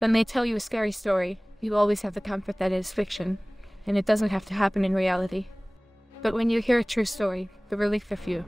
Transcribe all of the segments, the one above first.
When they tell you a scary story, you always have the comfort that it is fiction, and it doesn't have to happen in reality. But when you hear a true story, the relief is few.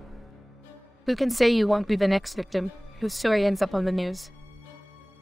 Who can say you won't be the next victim, whose story ends up on the news?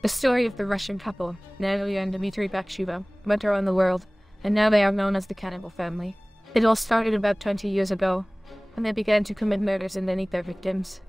The story of the Russian couple, Natalia and Dmitry Baksheeva, went around the world, and now they are known as the Cannibal family. It all started about 20 years ago, when they began to commit murders and then eat their victims.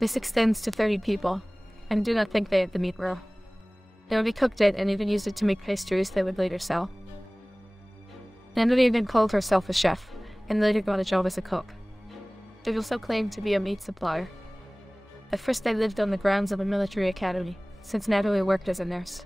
This extends to 30 people, and do not think they ate the meat raw. They only cooked it and even used it to make pastries they would later sell. Natalie even called herself a chef, and later got a job as a cook. They also claimed to be a meat supplier. At first they lived on the grounds of a military academy, since Natalie worked as a nurse.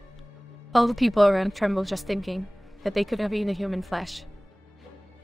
All the people around trembled just thinking that they could have eaten human flesh.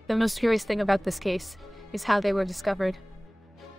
The most curious thing about this case is how they were discovered.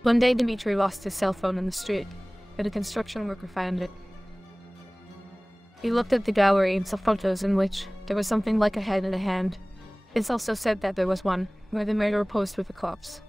One day Dmitri lost his cell phone in the street, and a construction worker found it. He looked at the gallery and saw photos in which there was something like a head and a hand. It's also said that there was one where the murderer posed with a corpse.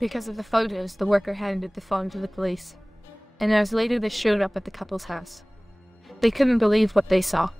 Because of the photos, the worker handed the phone to the police, and hours later they showed up at the couple's house. They couldn't believe what they saw.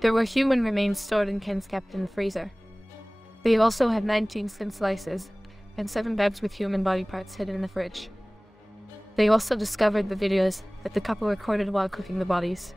There were human remains stored in cans kept in the freezer. They also had 19 skin slices and 7 bags with human body parts hidden in the fridge. They also discovered the videos that the couple recorded while cooking the bodies.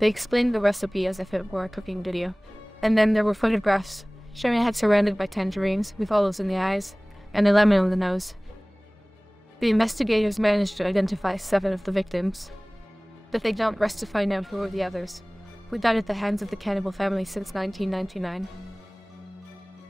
They explained the recipe as if it were a cooking video. And then there were photographs showing a head surrounded by tangerines with olives in the eyes and a lemon on the nose. The investigators managed to identify seven of the victims, but they don't rest to find out who were the others, who died at the hands of the cannibal family since 1999.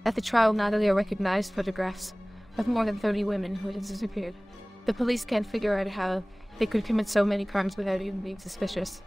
At the trial, Natalia recognized photographs of more than 30 women who had disappeared. The police can't figure out how they could commit so many crimes without even being suspicious.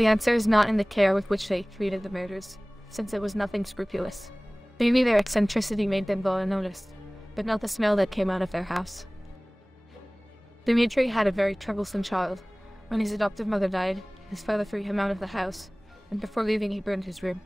The answer is not in the care with which they treated the murders, since it was nothing scrupulous. Maybe their eccentricity made them go unnoticed, but not the smell that came out of their house. Dmitri had a very troublesome child. When his adoptive mother died, his father threw him out of the house, and before leaving he burned his room.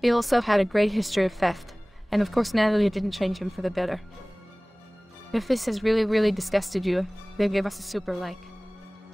He also had a great history of theft, and of course Natalie didn't change him for the better. If this has really really disgusted you, then give us a super like.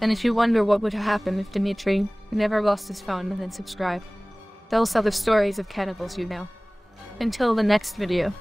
And if you wonder what would have happened if Dmitri never lost his phone, and then subscribe. They'll sell the stories of cannibals you know. Until the next video.